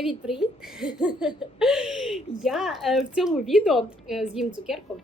Привіт-привіт! Я е, в цьому відео е, з'їм цукерку,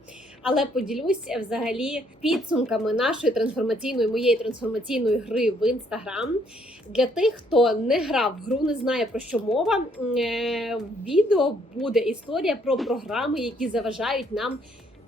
але поділюсь е, взагалі підсумками нашої трансформаційної моєї трансформаційної гри в інстаграм. Для тих, хто не грав в гру, не знає про що мова. В відео буде історія про програми, які заважають нам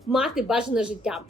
мати бажане життя.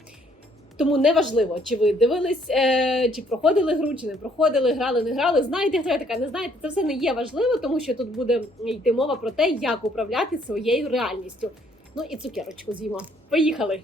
Тому неважливо, чи ви дивились, е, чи проходили гру, чи не проходили, грали, не грали. Знаєте, хто я така, не знаєте. Це все не є важливо, тому що тут буде йти мова про те, як управляти своєю реальністю. Ну і цукерочку з'їмо. Поїхали!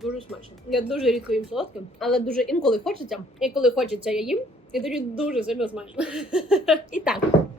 Дуже смачно. Я дуже рідко їм солодким, але дуже інколи хочеться. І коли хочеться, я їм. І тоді дуже сильно смачно. І так,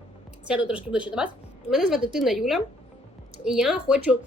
сяду трошки ближче до вас. Мене звати Тина Юля, і я хочу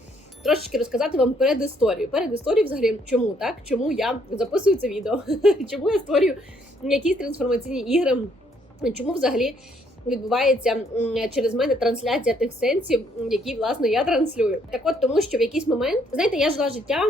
трошечки розказати вам передісторію. Передісторію взагалі, чому так? Чому я записую це відео? Чому я створюю якісь трансформаційні ігри? Чому взагалі відбувається через мене трансляція тих сенсів, які власне я транслюю? Так от тому, що в якийсь момент, знаєте, я жила життя,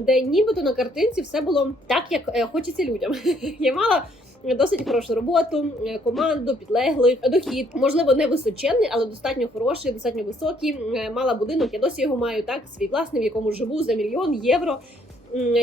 де нібито на картинці все було так, як е, хочеться людям. Я мала досить хорошу роботу, е, команду, підлеглих, дохід, можливо, не височенний, але достатньо хороший, достатньо високий. Е, Мала будинок, я досі його маю так, свій власний, в якому живу за мільйон євро.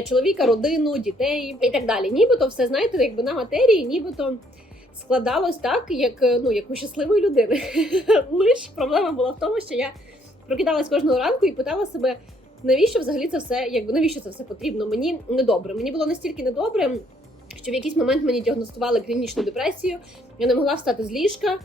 Чоловіка, родину, дітей і так далі. Нібито все знаєте, якби на матерії, нібито складалось так, як е, ну як у щасливої людини. Лиш проблема була в тому, що я прокидалась кожного ранку і питала себе. Навіщо взагалі це все, якби навіщо це все потрібно? Мені недобре. Мені було настільки недобре, що в якийсь момент мені діагностували клінічну депресію. Я не могла встати з ліжка,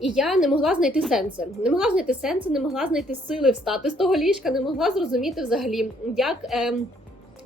і я не могла знайти сенси. Не могла знайти сенси, не могла знайти сили встати з того ліжка, не могла зрозуміти взагалі, як ем,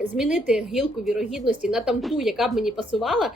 змінити гілку вірогідності на там ту, яка б мені пасувала.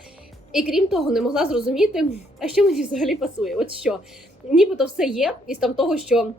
І крім того, не могла зрозуміти, а що мені взагалі пасує. От що, нібито все є, із там того, що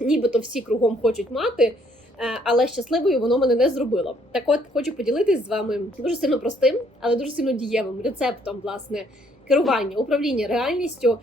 нібито всі кругом хочуть мати. Е, Але щасливою воно мене не зробило. Так от хочу поділитись з вами дуже сильно простим, але дуже сильно дієвим рецептом власне керування, управління реальністю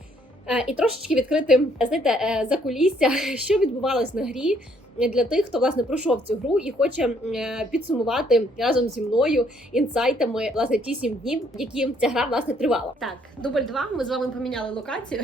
е, і трошечки відкрити знаєте, за закулісся, що відбувалось на грі. Для тих, хто власне пройшов цю гру і хоче е, підсумувати разом зі мною інсайтами власне ті сім днів, які ця гра власне тривала. Так, дубль два. Ми з вами поміняли локацію,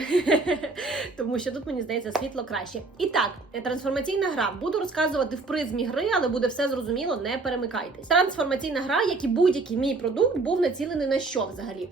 тому що тут мені здається світло краще. І так, е, трансформаційна гра. Буду розказувати в призмі гри, але буде все зрозуміло. Не перемикайтесь. Трансформаційна гра, як і будь-який мій продукт, був націлений на що взагалі.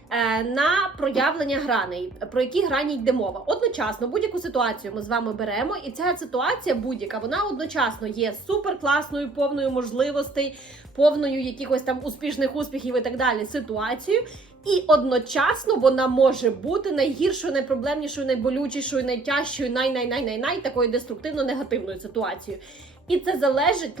Е, На проявлення граней, про які грані йде мова. Одночасно будь-яку ситуацію ми з вами беремо, і ця ситуація будь-яка вона одночасно є суперкласною, повною можливостей, повною якихось там успішних успіхів і так далі ситуацією. І одночасно вона може бути найгіршою, найпроблемнішою, найболючішою, найтяжчою, най-най-най-най-най такою деструктивно-негативною ситуацією. І це залежить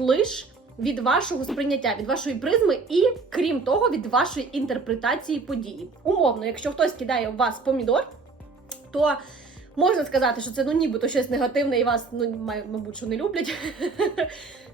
лише від вашого сприйняття, від вашої призми, і крім того, від вашої інтерпретації події. Умовно, якщо хтось кидає в вас помідор, то можна сказати, що це ну нібито щось негативне і вас ну мабуть, що не люблять.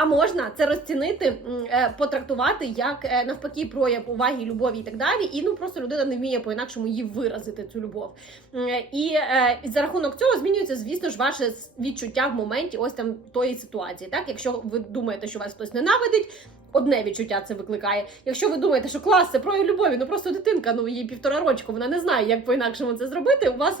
А можна це розцінити, е, потрактувати як е, навпаки прояв уваги, любові і так далі. І ну просто людина не вміє по-інакшому її виразити цю любов. Е, І е, за рахунок цього змінюється, звісно ж, ваше відчуття в моменті ось там тої ситуації. Так, якщо ви думаєте, що вас хтось ненавидить. Одне відчуття це викликає. Якщо ви думаєте, що клас, це прояв любові, ну просто дитинка, ну їй півтора рочку, вона не знає, як по-інакшому це зробити. У вас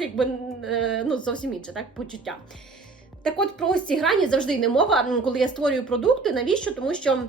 якби ну зовсім інше так почуття. Так от про ось ці грані завжди йде мова, коли я створюю продукти. Навіщо? Тому що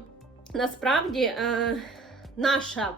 насправді е, наша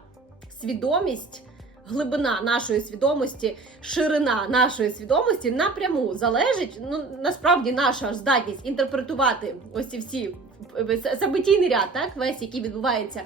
свідомість, глибина нашої свідомості, ширина нашої свідомості напряму залежить. Ну насправді наша здатність інтерпретувати ось ці всі е, событійний ряд, так весь який відбувається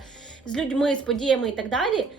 з людьми, з подіями і так далі.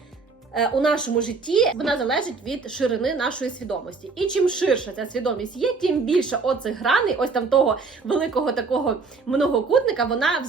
Е, У нашому житті вона залежить від ширини нашої свідомості. І чим ширша ця свідомість є, тим більше оцих граней, ось там того великого такого многокутника, вона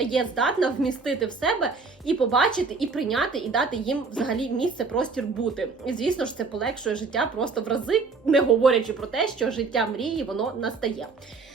є здатна вмістити в себе і побачити, і прийняти, і дати їм взагалі місце, простір бути. І звісно ж, це полегшує життя просто в рази, не говорячи про те, що життя мрії воно настає.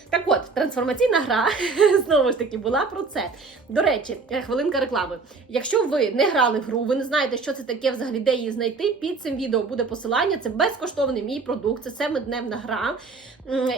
Так от, трансформаційна гра знову ж таки була про це. До речі, е, хвилинка реклами. Якщо ви не грали в гру, ви не знаєте, що це таке, взагалі де її знайти. Під цим відео буде посилання. Це безкоштовний мій продукт, це семидневна гра.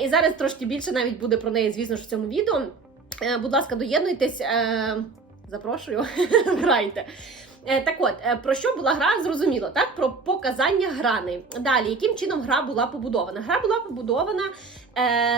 І зараз трошки більше навіть буде про неї, звісно ж, в цьому відео. Е, Будь ласка, доєднуйтесь. е, запрошую, грайте. Так от, про що була гра, зрозуміло, так? Про показання грани. Далі, яким чином гра була побудована? Гра була побудована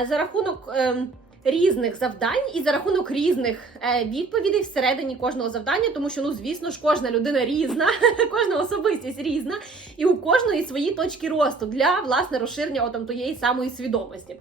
за рахунок. Е, Різних завдань і за рахунок різних е, відповідей всередині кожного завдання, тому що ну звісно ж кожна людина різна, кожна особистість різна, і у кожної свої точки росту для власне розширення отам тієї самої свідомості.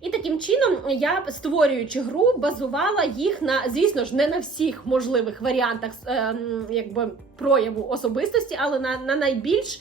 І таким чином я, створюючи гру, базувала їх на, звісно ж, не на всіх можливих варіантах ем, якби прояву особистості, але на, на найбільш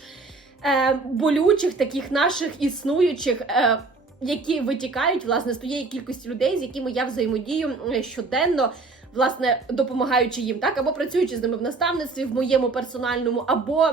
е, болючих таких наших існуючих. Е, які витікають власне з тієї кількості людей, з якими я взаємодію е, щоденно, власне допомагаючи їм, так або працюючи з ними в наставництві в моєму персональному, або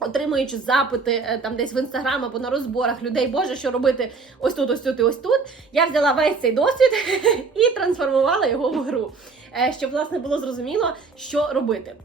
отримуючи запити е, там десь в інстаграм або на розборах людей, Боже, що робити ось тут, ось тут і ось тут. Я взяла весь цей досвід і трансформувала його в гру, е, щоб власне було зрозуміло, що робити.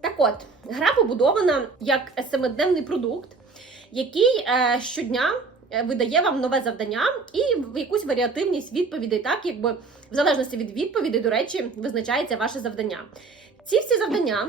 Так от, гра побудована як семидневний продукт, який щодня видає вам нове завдання і якусь варіативність відповідей, так якби в залежності від відповідей, до речі, визначається ваше завдання. Ці всі завдання.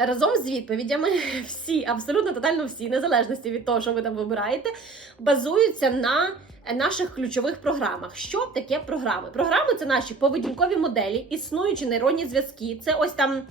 Разом з відповідями, всі, абсолютно тотально всі, незалежності від того, що ви там вибираєте, базуються на наших ключових програмах. Що таке програми? Програми це наші поведінкові моделі, існуючі нейронні зв'язки. Це ось там е,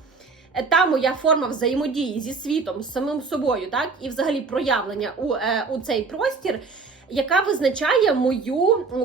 та моя форма взаємодії зі світом, з самим собою, так і взагалі проявлення у, е, у цей простір. Яка визначає мою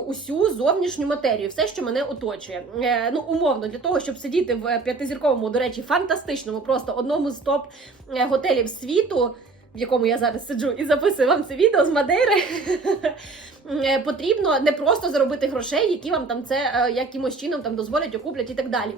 усю зовнішню матерію, все, що мене оточує. Е, ну, умовно, для того, щоб сидіти в п'ятизірковому, до речі, фантастичному, просто одному з топ е, готелів світу, в якому я зараз сиджу і записую вам це відео з Мадейри. е, Потрібно не просто заробити грошей, які вам там це якимось чином там дозволять, окуплять і так далі.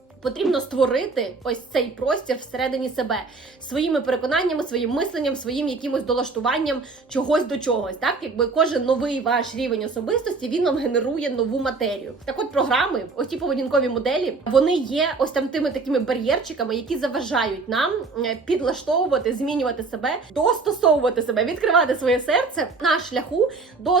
Потрібно створити ось цей простір всередині себе своїми переконаннями, своїм мисленням, своїм якимось долаштуванням чогось до чогось. Так, якби кожен новий ваш рівень особистості він вам генерує нову матерію. Так, от програми, ось ті поведінкові моделі, вони є ось там тими такими бар'єрчиками, які заважають нам е, підлаштовувати, змінювати себе, достосовувати себе, відкривати своє серце на шляху до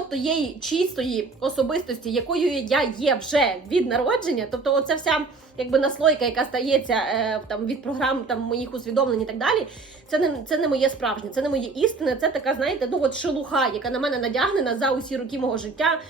тієї чистої особистості, якою я є вже від народження. Тобто, оця вся якби наслойка, яка стається е, там від програм там моїх усвідомлень і так далі. Це не це не моє справжнє, це не моє істине. Це така, знаєте, ну от шелуха, яка на мене надягнена за усі роки мого життя,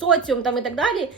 соціум там і так далі.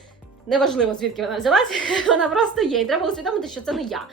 Неважливо, звідки вона взялась, вона просто є. І треба усвідомити, що це не я.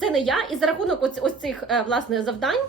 Це не я. І за рахунок ось, ось цих е, власне завдань.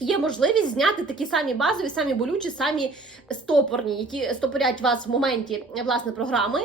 Є можливість зняти такі самі базові, самі болючі, самі стопорні, які стопорять вас в моменті власне програми.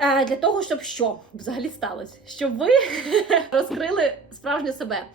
Е, Для того, щоб що взагалі сталося? Щоб ви розкрили справжнє себе.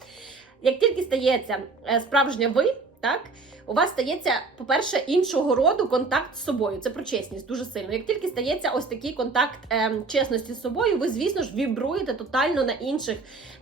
Як тільки стається е, справжнє ви, так у вас стається, по-перше, іншого роду контакт з собою. Це про чесність дуже сильно. Як тільки стається ось такий контакт е, чесності з собою, ви, звісно ж, вібруєте тотально на інших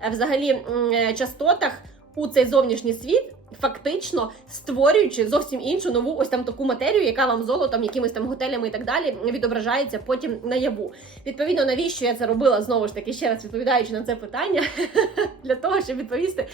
е, взагалі м, е, частотах у цей зовнішній світ, фактично створюючи зовсім іншу нову ось там таку матерію, яка вам золотом, якимись там готелями і так далі відображається потім наяву. Відповідно, навіщо я це робила знову ж таки ще раз відповідаючи на це питання, для того, щоб відповісти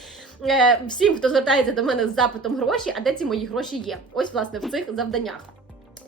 е, всім, хто звертається до мене з запитом гроші, а де ці мої гроші є? Ось власне в цих завданнях.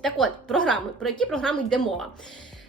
Так от, програми, про які програми йде мова?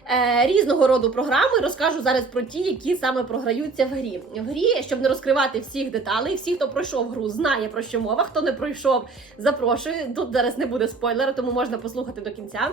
Е, різного роду програми розкажу зараз про ті, які саме програються в грі. В грі, щоб не розкривати всіх деталей, всі, хто пройшов гру, знає про що мова. Хто не пройшов, запрошую. Тут зараз не буде спойлера, тому можна послухати до кінця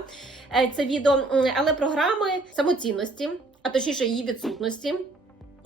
е, це відео. Але програми самоцінності, а точніше її відсутності,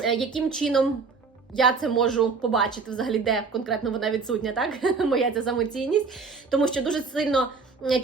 е, яким чином. Я це можу побачити взагалі, де конкретно вона відсутня, так моя ця самоцінність, тому що дуже сильно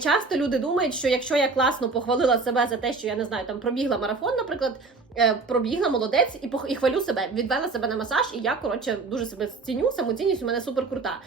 часто люди думають, що якщо я класно похвалила себе за те, що я не знаю, там пробігла марафон, наприклад, е, пробігла молодець і і хвалю себе, відвела себе на масаж, і я коротше дуже себе ціню. Самоцінність у мене супер крута.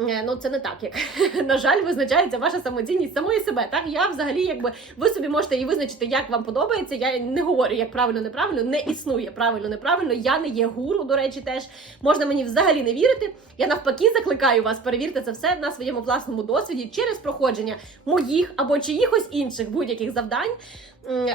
Е, Ну це не так, як на жаль, визначається ваша самоцінність самої себе. Так я взагалі, якби ви собі можете її визначити, як вам подобається. Я не говорю, як правильно, неправильно, не існує правильно, неправильно. Я не є гуру, до речі, теж можна мені взагалі не вірити. Я навпаки закликаю вас перевірте це все на своєму власному досвіді через проходження моїх або чиїхось інших будь-яких завдань.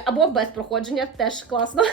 Або без проходження, теж класно.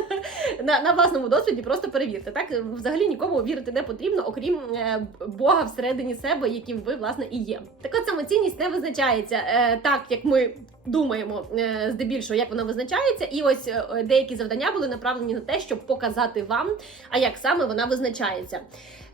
на, на власному досвіді просто перевірте. Так взагалі нікому вірити не потрібно, окрім е, Бога всередині себе, яким ви власне і є. Так от самоцінність не визначається е, так, як ми думаємо е, здебільшого, як воно визначається. І ось е, деякі завдання були направлені на те, щоб показати вам, а як саме вона визначається.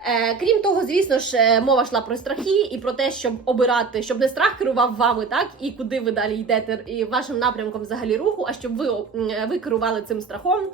Е, крім того, звісно ж, мова йшла про страхи і про те, щоб обирати, щоб не страх керував вами, так і куди ви далі йдете, і вашим напрямком взагалі руху, а щоб ви, ви керували цим страхом,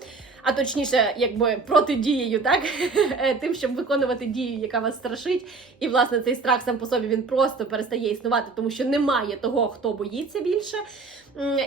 а точніше, якби протидією, так Е, тим, щоб виконувати дію, яка вас страшить. І власне цей страх сам по собі він просто перестає існувати, тому що немає того, хто боїться більше.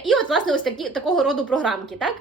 І от, власне, ось такі такого роду програмки, так?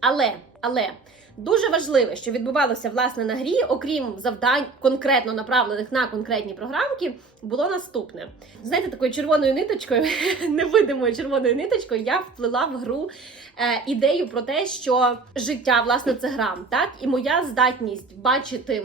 Але, але. Дуже важливе, що відбувалося власне на грі, окрім завдань, конкретно направлених на конкретні програмки, було наступне. Знаєте, такою червоною ниточкою, невидимою червоною ниточкою, я вплила в гру е, ідею про те, що життя, власне, це гра, так? І моя здатність бачити.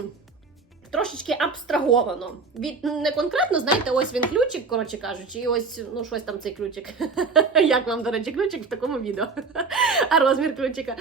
Трошечки абстраговано. Від не конкретно, знаєте, ось він ключик, коротше кажучи, і ось ну щось там цей ключик. Як вам, до речі, ключик в такому відео? А розмір ключика.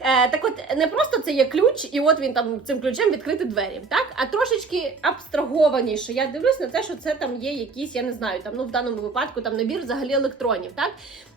Е, так от не просто це є ключ, і от він там цим ключем відкрити двері, так? А трошечки абстрагованіше. Я дивлюсь на те, що це там є якісь, я не знаю, там ну в даному випадку там набір взагалі електронів, так?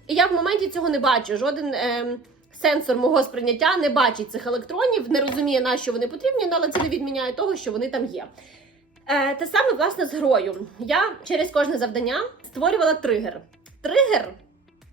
І я в моменті цього не бачу. Жоден е, сенсор мого сприйняття не бачить цих електронів, не розуміє, на що вони потрібні, ну, але це не відміняє того, що вони там є. Е, те саме, власне, з грою. Я через кожне завдання створювала тригер. Тригер,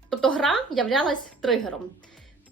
тобто гра являлась тригером.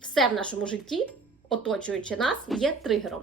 Все в нашому житті, оточуючи нас, є тригером.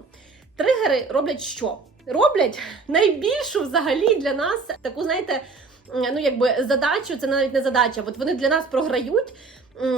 Тригери роблять що? Роблять найбільшу взагалі для нас таку, знаєте, ну якби задачу, це навіть не задача. От вони для нас програють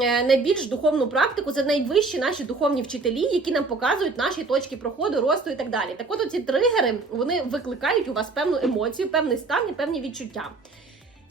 найбільш духовну практику. Це найвищі наші духовні вчителі, які нам показують наші точки проходу, росту і так далі. Так от ці тригери вони викликають у вас певну емоцію, певний стан і певні відчуття.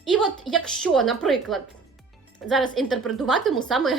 І от якщо, наприклад, зараз інтерпретуватиму саме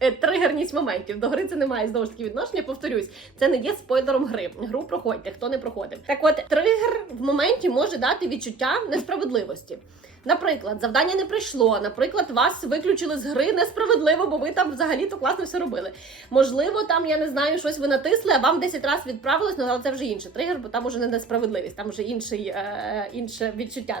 е, тригерність моментів. До гри це не має знову ж таки відношення. Повторюсь, це не є спойлером гри. Гру проходьте, хто не проходив. Так от, тригер в моменті може дати відчуття несправедливості. Наприклад, завдання не прийшло. Наприклад, вас виключили з гри несправедливо, бо ви там взагалі то класно все робили. Можливо, там я не знаю, щось ви натисли, а вам 10 разів відправилось, ну, але це вже інший тригер, бо там уже не несправедливість, там вже інший, е, інше відчуття,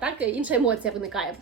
так інша емоція виникає.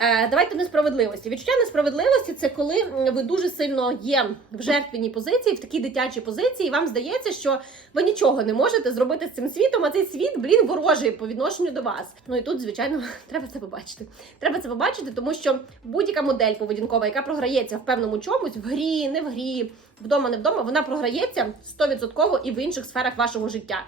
Е, Давайте несправедливості. Відчуття несправедливості це коли ви дуже сильно є в жертвеній позиції, в такій дитячій позиції, і вам здається, що ви нічого не можете зробити з цим світом, а цей світ, блін, ворожий по відношенню до вас. Ну і тут, звичайно, треба це побачити. Треба це побачити, тому що будь-яка модель поведінкова, яка програється в певному чомусь, в грі, не в грі, вдома, не вдома, вона програється 100% і в інших сферах вашого життя.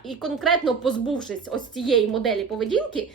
І конкретно позбувшись ось цієї моделі поведінки.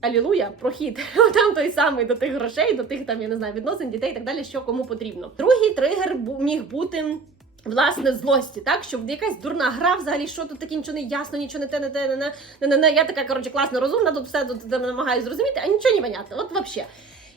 Алілуя, прохід. Там той самий до тих грошей, до тих там, я не знаю, відносин, дітей і так далі, що кому потрібно. Другий тригер міг бути. Власне, злості, так, щоб якась дурна гра, взагалі, що тут таке, нічого не ясно, нічого не те, не те, не не, не, не, не. Я така, коротше, класно розумна, тут все тут намагаюся зрозуміти, а нічого не понятно. От взагалі.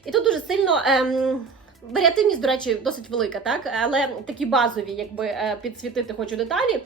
І тут дуже сильно. Ем... Варіативність, до речі, досить велика, так, але такі базові, якби е, підсвітити хочу деталі.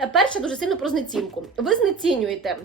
Е, Перше, дуже сильно про знецінку. Ви знецінюєте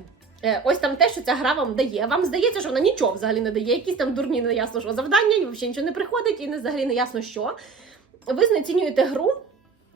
Ось там те, що ця гра вам дає. Вам здається, що вона нічого взагалі не дає, якісь там дурні, не ясно, що завдання, і взагалі нічого не приходить, і не взагалі не ясно що. Ви знецінюєте гру,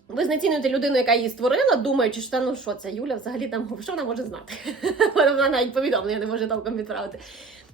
ви знецінюєте людину, яка її створила, думаючи, що ну що це Юля взагалі там що вона може знати? Вона навіть повідомлення не може толком відправити.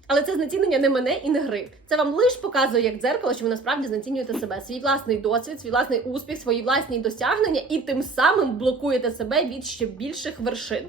Але це знецінення не мене і не гри. Це вам лише показує як дзеркало, що ви насправді знецінюєте себе, свій власний досвід, свій власний успіх, свої власні досягнення, і тим самим блокуєте себе від ще більших вершин.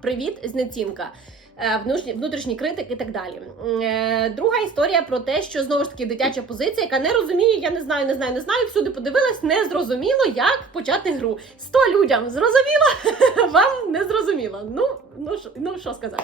Привіт, знецінка. Е, внутрішній, критик і так далі. Е, Друга історія про те, що знову ж таки дитяча позиція, яка не розуміє, я не знаю, не знаю, не знаю. Всюди подивилась, не зрозуміло, як почати гру. Сто людям зрозуміло, вам не зрозуміло. Ну, ну, ну що сказати.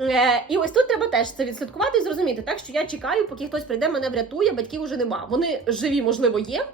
Е, і ось тут треба теж це відслідкувати і зрозуміти, так що я чекаю, поки хтось прийде, мене врятує, батьків уже нема. Вони живі, можливо, є.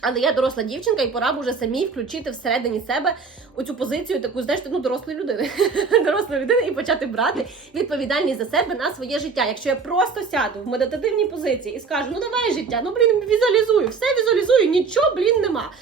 Але я доросла дівчинка, і пора б уже самій включити всередині себе оцю позицію, таку знаєш, ну дорослої людини, дорослої людини, і почати брати відповідальність за себе на своє життя. Якщо я просто сяду в медитативній позиції і скажу, ну давай життя, ну блін, візуалізую, все візуалізую, нічого, блін, нема.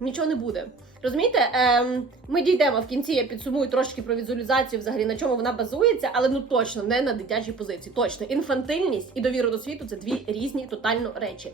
Нічого не буде. Розумієте, ем, ми дійдемо в кінці, я підсумую трошки про візуалізацію, взагалі на чому вона базується, але ну точно не на дитячій позиції. Точно, інфантильність і довіра до світу це дві різні тотально речі.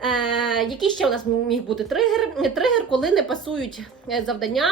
Е, який ще у нас міг бути тригер? Тригер, коли не пасують е, завдання,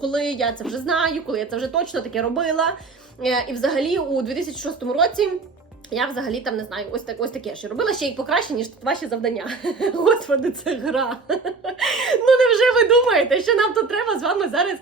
коли я це вже знаю, коли я це вже точно таке робила. Е, і взагалі у 2006 році Я взагалі там не знаю, ось так, ось таке ще робила ще й покраще, ніж тут ваші завдання. Господи, це гра. ну невже ви думаєте, що нам тут треба з вами зараз?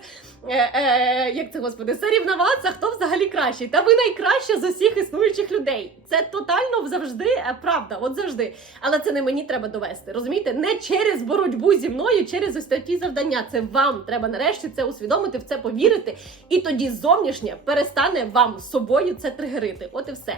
Е, е, як це господи, сорівнуватися, хто взагалі кращий? Та ви найкраща з усіх існуючих людей. Це тотально завжди е, правда, от завжди. Але це не мені треба довести. Розумієте? Не через боротьбу зі мною, через ось такі завдання. Це вам треба нарешті це усвідомити, в це повірити, і тоді зовнішнє перестане вам собою це тригерити. От і все.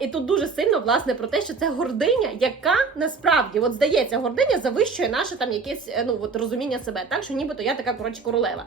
І тут дуже сильно власне про те, що це гординя, яка насправді от здається, гординя завищує наше там якесь е, ну от розуміння себе, так що нібито я така коротше королева.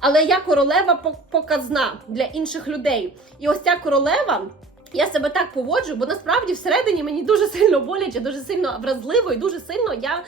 Але я королева по- показна для інших людей. І ось ця королева. Я себе так поводжу, бо насправді всередині мені дуже сильно боляче, дуже сильно вразливо і дуже сильно я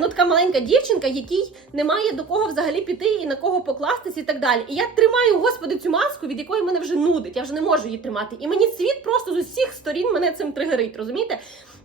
ну така маленька дівчинка, якій немає до кого взагалі піти і на кого покластись і так далі. І я тримаю, господи, цю маску, від якої мене вже нудить. Я вже не можу її тримати. І мені світ просто з усіх сторін мене цим тригерить, розумієте?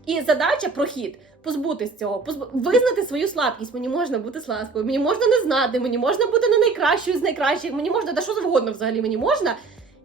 І задача прохід. Позбутись цього, позбу... визнати свою слабкість. Мені можна бути слабкою, мені можна не знати, мені можна бути не найкращою з найкращих, мені можна да що завгодно взагалі мені можна.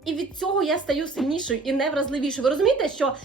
І від цього я стаю сильнішою і невразливішою. Ви розумієте, що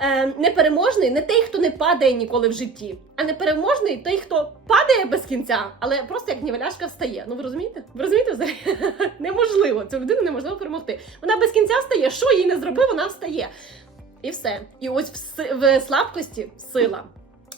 е, непереможний не той, хто не падає ніколи в житті, а непереможний той, хто падає без кінця, але просто як нівеляшка встає. Ну ви розумієте? Ви розумієте взагалі? Неможливо. Цю людину неможливо перемогти. Вона без кінця встає. Що їй не зробив, вона встає. І все. І ось в, в слабкості сила.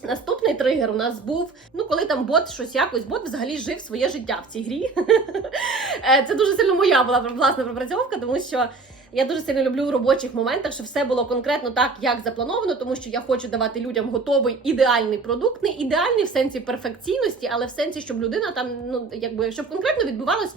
Наступний тригер у нас був, ну коли там бот щось якось, бот взагалі жив своє життя в цій грі. Е, Це дуже сильно моя була власна пропрацьовка, тому що я дуже сильно люблю в робочих моментах, щоб все було конкретно так, як заплановано, тому що я хочу давати людям готовий ідеальний продукт, не ідеальний в сенсі перфекційності, але в сенсі, щоб людина там, ну якби щоб конкретно відбувалось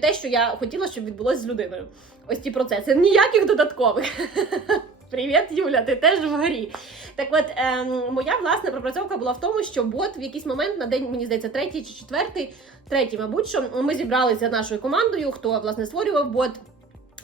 те, що я хотіла, щоб відбулося з людиною. Ось ті процеси. Ніяких додаткових. Привіт, Юля, ти теж в горі. Так от, ем, моя власна пропрацьовка була в тому, що бот в якийсь момент на день, мені здається, третій чи четвертий, третій, мабуть, що ми зібралися нашою командою, хто власне створював бот,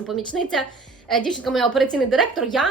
помічниця, е, дівчинка моя операційний директор. Я.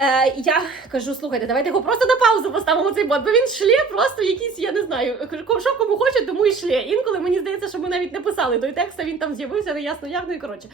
Е, я кажу, слухайте, давайте його просто на паузу поставимо цей бот, бо він шлє просто якийсь, я не знаю, кажу, що кому хоче, тому і шлє. Інколи мені здається, що ми навіть не писали той текст, а він там з'явився неясно явно і коротше.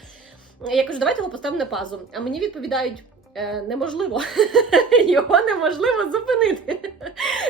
Я кажу, давайте його поставимо на паузу. А мені відповідають. «Е, Неможливо, його неможливо зупинити.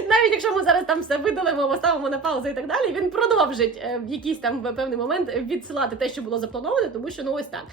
Навіть якщо ми зараз там все видалимо, поставимо на паузу і так далі, він продовжить е, в якийсь там певний момент відсилати те, що було заплановане, тому що ну ось так.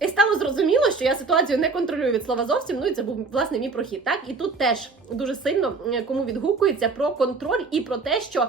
І стало зрозуміло, що я ситуацію не контролюю від слова зовсім. Ну і це був власне мій прохід. Так і тут теж дуже сильно кому відгукується про контроль і про те, що.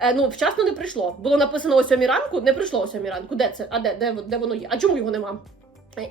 е, Ну, вчасно не прийшло. Було написано о сьомій ранку, не прийшло о сьомій ранку. Де це? А де, де, де воно є? А чому його нема?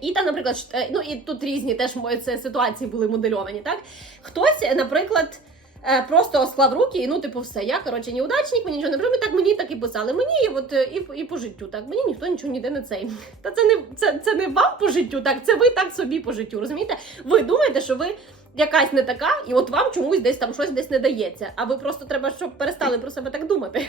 І там, наприклад, е, ну і тут різні теж це ситуації були модельовані. Так хтось, е, наприклад, е, просто склав руки, і ну, типу, все, я коротше неудачник, мені нічого не прийме. Так мені так і писали. Мені і от і, і по життю. Так мені ніхто нічого ніде не цей. Та це не це, це не вам по життю, так це ви так собі по життю. Розумієте? Ви думаєте, що ви. Якась не така, і от вам чомусь десь там щось десь не дається. А ви просто треба, щоб перестали про себе так думати.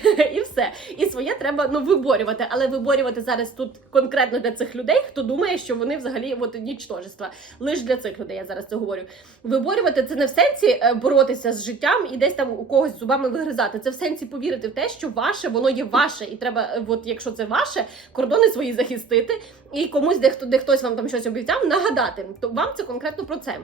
і все. І своє треба ну виборювати. Але виборювати зараз тут конкретно для цих людей, хто думає, що вони взагалі от нічтожества. Лише для цих людей я зараз це говорю. Виборювати це не в сенсі е, боротися з життям і десь там у когось зубами вигризати. Це в сенсі повірити в те, що ваше, воно є ваше, і треба, е, от якщо це ваше, кордони свої захистити, і комусь, де хто де хтось вам там щось обіцяв, нагадати. То вам це конкретно про це.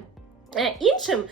Е, іншим.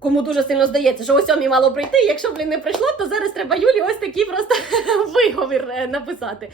Кому дуже сильно здається, що о сьомій мало прийти. Якщо блін не прийшло, то зараз треба Юлі ось такий просто виговір е, написати.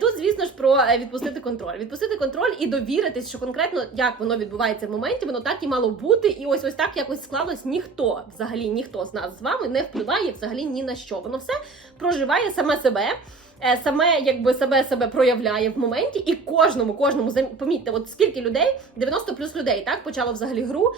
Тут, звісно ж, про е, відпустити контроль. Відпустити контроль і довіритись, що конкретно як воно відбувається в моменті, воно так і мало бути. І ось ось так якось склалось. Ніхто, взагалі, ніхто з нас з вами не впливає взагалі ні на що. Воно все проживає саме себе. Е, Саме якби себе себе проявляє в моменті, і кожному, кожному помітьте, от скільки людей, 90 плюс людей, так почало взагалі гру.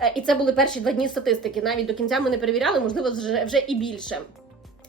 Е, І це були перші два дні статистики. Навіть до кінця ми не перевіряли, можливо, вже, вже і більше.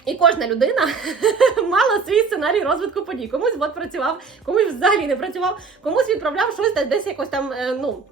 І кожна людина мала свій сценарій розвитку подій. Комусь бот працював, комусь взагалі не працював, комусь відправляв щось десь- десь якось там, е, ну.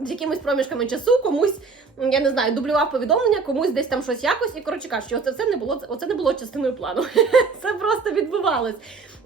З якимись проміжками часу, комусь, я не знаю, дублював повідомлення, комусь десь там щось якось. І коротше кажучи, оце все не було оце не було частиною плану. Це просто відбувалось.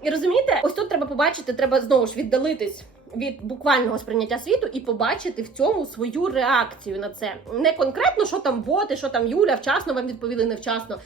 І розумієте, ось тут треба побачити, треба знову ж віддалитись від буквального сприйняття світу і побачити в цьому свою реакцію на це. Не конкретно, що там боти, що там Юля, вчасно вам відповіли невчасно.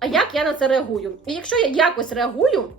А як я на це реагую? І якщо я якось реагую,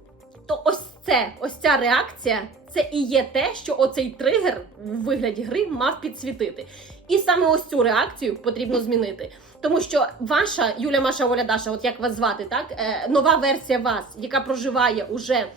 то ось це, ось ця реакція це і є те, що оцей тригер в вигляді гри мав підсвітити. І саме ось цю реакцію потрібно змінити. Тому що ваша Юля Маша Оля Даша, от як вас звати, так е, нова версія вас, яка проживає уже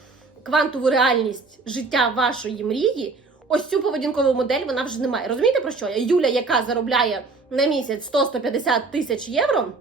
квантову реальність життя вашої мрії, ось цю поведінкову модель вона вже не має. Розумієте про що? Юля, яка заробляє на місяць 100-150 тисяч євро.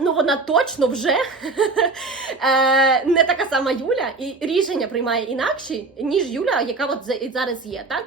Ну, вона точно вже е, не така сама Юля, і рішення приймає інакші, ніж Юля, яка от зараз є, так?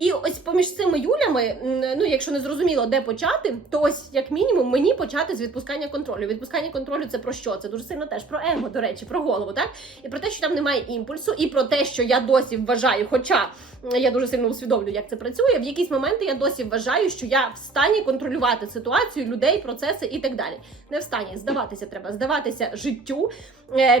І ось поміж цими Юлями, ну якщо не зрозуміло, де почати, то ось як мінімум мені почати з відпускання контролю. Відпускання контролю це про що? Це дуже сильно теж про его, до речі, про голову, так? І про те, що там немає імпульсу, і про те, що я досі вважаю, хоча я дуже сильно усвідомлюю, як це працює. В якісь моменти я досі вважаю, що я в стані контролювати ситуацію, людей, процеси і так далі. Не в стані здаватися треба, здаватися життю, е,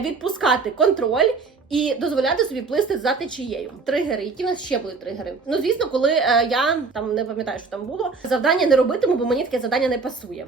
відпускати контроль. І дозволяти собі плисти за течією. Тригери, які в нас ще були тригери. Ну звісно, коли е, я там не пам'ятаю, що там було, завдання не робитиму, бо мені таке завдання не пасує.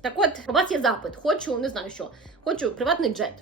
Так от, у вас є запит, хочу, не знаю що, хочу приватний джет.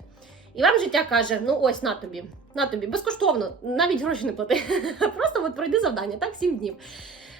І вам життя каже: ну ось на тобі, на тобі, безкоштовно, навіть гроші не плати. Просто от пройди завдання, так, сім днів.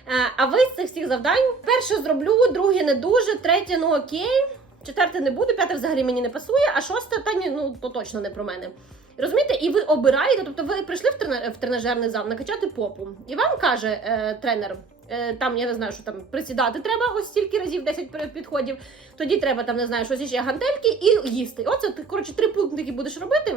Е, А ви з цих всіх завдань перше зроблю, друге не дуже, третє, ну окей, четверте не буду, п'яте взагалі мені не пасує, а шосте та ні, ну то точно не про мене. Розумієте, і ви обираєте, тобто ви прийшли в, трена- в тренажерний зал накачати попу, і вам каже е, тренер. е, Там я не знаю, що там присідати треба ось стільки разів 10 підходів. Тоді треба там не знаю, щось ще гантельки і їсти. Оце ти коротше три пункти, які будеш робити.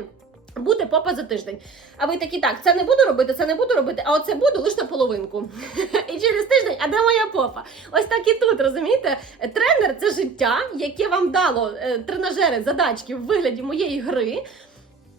Буде попа за тиждень. А ви такі, так, це не буду робити, це не буду робити, а оце буду лише на половинку. І через тиждень, а де моя попа? Ось так і тут, розумієте? Тренер це життя, яке вам дало е, тренажери, задачки в вигляді моєї гри.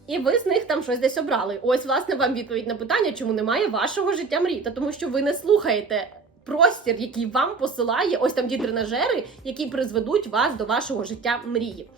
І ви з них там щось десь обрали. Ось, власне, вам відповідь на питання, чому немає вашого життя мрій. Та тому що ви не слухаєте простір, який вам посилає ось там ті тренажери, які призведуть вас до вашого життя мрії.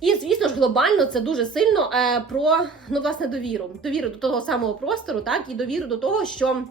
І, звісно ж, глобально це дуже сильно е, про ну, власне, довіру. Довіру до того самого простору, так, і довіру до того, що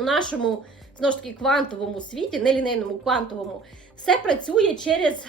у нашому знову ж таки квантовому світі, нелінейному квантовому, все працює через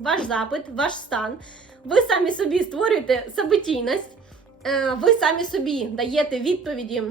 ваш запит, ваш стан. Ви самі собі створюєте самостійність, е, ви самі собі даєте відповіді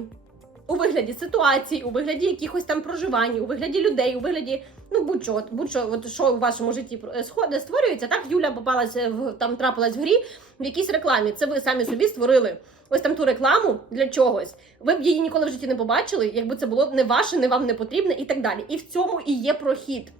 у вигляді ситуацій, у вигляді якихось там проживань, у вигляді людей, у вигляді ну будь-що, будь-що, от що у вашому житті е, створюється. Так Юля попалася в там трапилась в грі в якійсь рекламі. Це ви самі собі створили. Ось там ту рекламу для чогось. Ви б її ніколи в житті не побачили, якби це було не ваше, не вам не потрібне, і так далі. І в цьому і є прохід.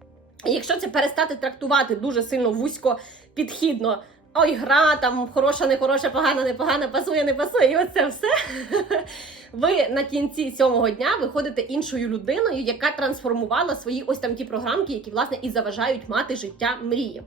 І якщо це перестати трактувати дуже сильно вузько підхідно. Ой, гра там хороша, не хороша, погана, не погана, пасує, не пасує, і оце все. Ви на кінці сьомого дня виходите іншою людиною, яка трансформувала свої ось там ті програмки, які власне і заважають мати життя мрії.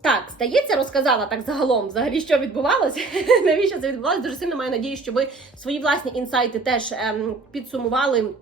Так, здається, розказала так загалом, взагалі, що відбувалося, навіщо це відбувалося. Дуже сильно маю надію, що ви свої власні інсайти теж ем, підсумували.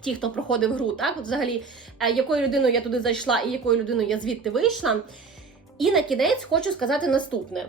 Ті, хто проходив гру, так взагалі, е, якою людиною я туди зайшла і якою людиною я звідти вийшла. І на кінець хочу сказати наступне: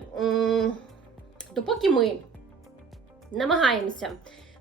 допоки ми намагаємося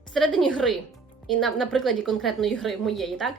всередині гри, і на, на прикладі конкретної гри моєї, так.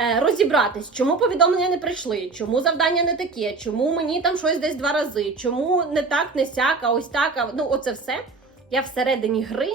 е, Розібратись, чому повідомлення не прийшли, чому завдання не таке, чому мені там щось десь два рази, чому не так, не сяк, а ось так. А, ну, оце все. Я всередині гри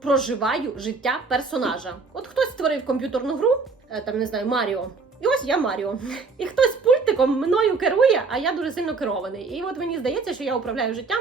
проживаю життя персонажа. От хтось створив комп'ютерну гру, е, там не знаю, Маріо. І ось я Маріо. І хтось пультиком мною керує, а я дуже сильно керований. І от мені здається, що я управляю життям,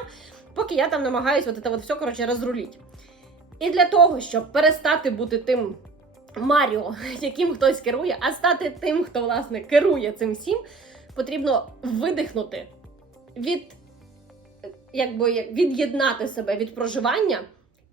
поки я там намагаюсь от це от все коротше розруліть. І для того, щоб перестати бути тим Маріо, яким хтось керує, а стати тим, хто власне керує цим всім, потрібно видихнути від якби як- від'єднати себе від проживання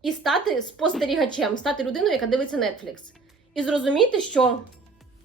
і стати спостерігачем, стати людиною, яка дивиться Netflix. І зрозуміти, що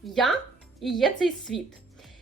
я і є цей світ.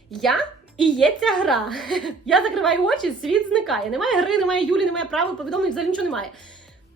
Я і є ця гра. Я закриваю очі, світ зникає. Немає гри, немає Юлі, немає правил, повідомлень, взагалі нічого немає.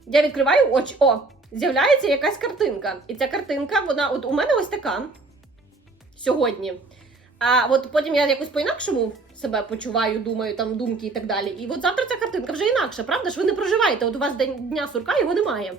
Я відкриваю очі, о, з'являється якась картинка. І ця картинка, вона от у мене ось така сьогодні. А от потім я якось по-інакшому себе почуваю, думаю, там думки і так далі. І от завтра ця картинка вже інакша, правда ж? Ви не проживаєте. От у вас день дня сурка, його немає.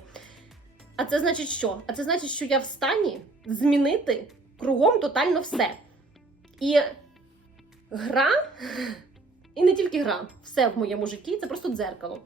А це значить що? А це значить, що я в стані змінити кругом тотально все. І гра і не тільки гра, все в моєму житті це просто дзеркало.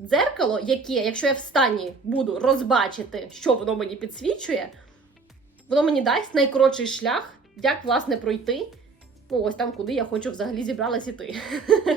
Дзеркало, яке, якщо я в стані буду розбачити, що воно мені підсвічує, воно мені дасть найкоротший шлях, як власне пройти. Ну, ось там, куди я хочу взагалі зібралась іти.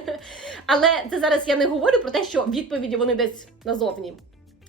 Але це зараз я не говорю про те, що відповіді вони десь назовні.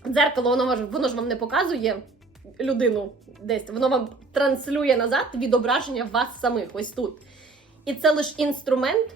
Дзеркало, воно, воно ж вам не показує людину десь, воно вам транслює назад відображення вас самих, ось тут. І це лише інструмент,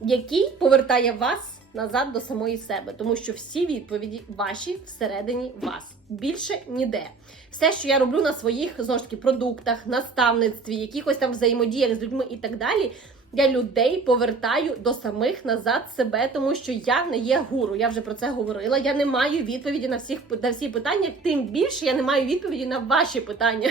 який повертає вас назад до самої себе, тому що всі відповіді ваші всередині вас. Більше ніде. Все, що я роблю на своїх знову ж таки продуктах, наставництві, якихось там взаємодіях з людьми і так далі. Я людей повертаю до самих назад себе, тому що я не є гуру. Я вже про це говорила. Я не маю відповіді на всіх на всі питання. Тим більше я не маю відповіді на ваші питання,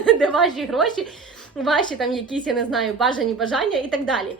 де ваші гроші, ваші там якісь, я не знаю, бажані бажання і так далі.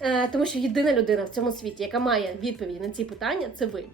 Е, тому що єдина людина в цьому світі, яка має відповіді на ці питання, це ви.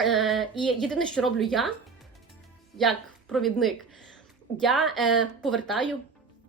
Е, і єдине, що роблю я, як провідник, я е, повертаю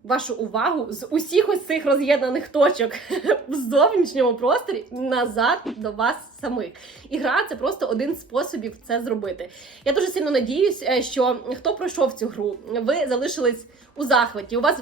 вашу увагу з усіх ось цих роз'єднаних точок в зовнішньому просторі назад до вас самих. І гра це просто один з способів це зробити. Я дуже сильно надіюсь, е, що хто пройшов цю гру, ви залишились у захваті. У вас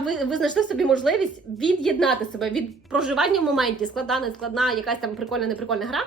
ви, ви знайшли собі можливість від'єднати себе від проживання в моменті, складна, не складна, якась там прикольна, неприкольна гра.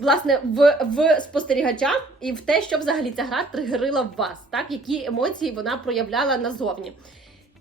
Власне, в, в спостерігача і в те, що взагалі ця гра тригерила в вас, так які емоції вона проявляла назовні.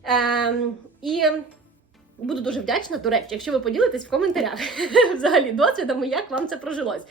Ем, і буду дуже вдячна, до речі, якщо ви поділитесь в коментарях взагалі досвідом, як вам це прожилось.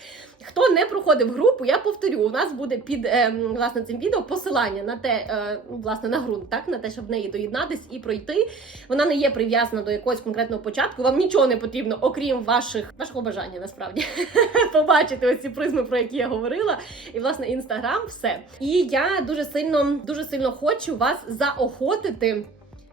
Хто не проходив групу, я повторю, у нас буде під ем, власне цим відео посилання на те, е, власне, на ґрунт, так, на те, щоб в неї доєднатись і пройти. Вона не є прив'язана до якогось конкретного початку. Вам нічого не потрібно, окрім ваших вашого бажання, насправді побачити ось ці призми, про які я говорила, і власне інстаграм, все. І я дуже сильно, дуже сильно хочу вас заохотити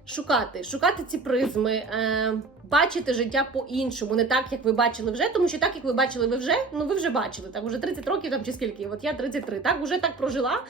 шукати, шукати ці призми, е, бачити життя по-іншому, не так, як ви бачили вже, тому що так, як ви бачили ви вже, ну ви вже бачили, там уже 30 років там чи скільки, от я 33, так, вже так прожила.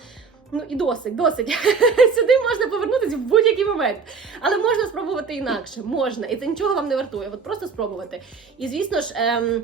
Ну і досить, досить. Сюди можна повернутися в будь-який момент. Але можна спробувати інакше, можна. І це нічого вам не вартує. От просто спробувати. І звісно ж. Ем,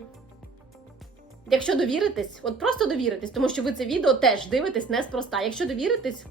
Якщо довіритесь, от просто довіритесь, тому що ви це відео теж дивитесь неспроста. Якщо довіритесь,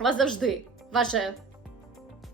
у вас завжди ваше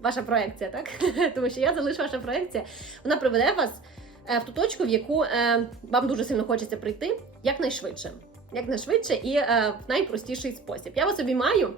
ваша проекція, так? Тому що я залишу ваша проекція. Вона приведе вас е, в ту точку, в яку е, вам дуже сильно хочеться прийти якнайшвидше. Якнайшвидше і е, в найпростіший спосіб. Я вас обіймаю.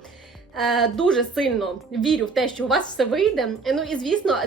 Дуже сильно вірю в те, що у вас все вийде. Ну і звісно,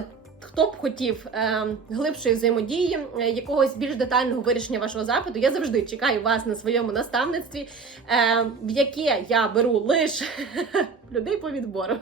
хто б хотів е, глибшої взаємодії, е, якогось більш детального вирішення вашого запиту, я завжди чекаю вас на своєму наставництві, е, в яке я беру лише людей по відбору.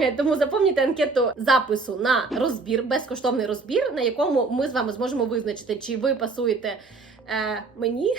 Е, Тому заповнюйте анкету запису на розбір, безкоштовний розбір, на якому ми з вами зможемо визначити, чи ви пасуєте. Е, мені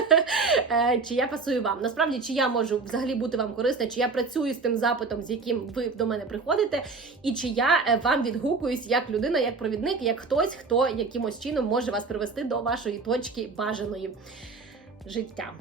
е, чи я пасую вам. Насправді, чи я можу взагалі бути вам корисна, чи я працюю з тим запитом, з яким ви до мене приходите, і чи я е, вам відгукуюсь як людина, як провідник, як хтось, хто якимось чином може вас привести до вашої точки бажаної життя.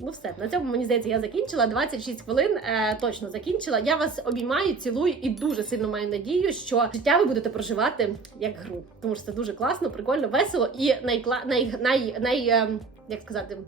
Ну, все, на цьому мені здається, я закінчила. 26 хвилин е, точно закінчила. Я вас обіймаю, цілую і дуже сильно маю надію, що життя ви будете проживати як гру. Тому що це дуже класно, прикольно, весело і найкла... най... най... най... е, як сказати.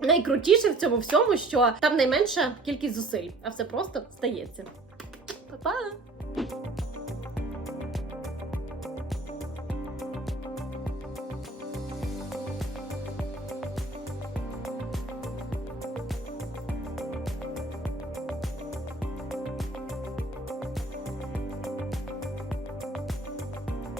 Найкрутіше в цьому всьому, що там найменша кількість зусиль, а все просто стається. Па-па!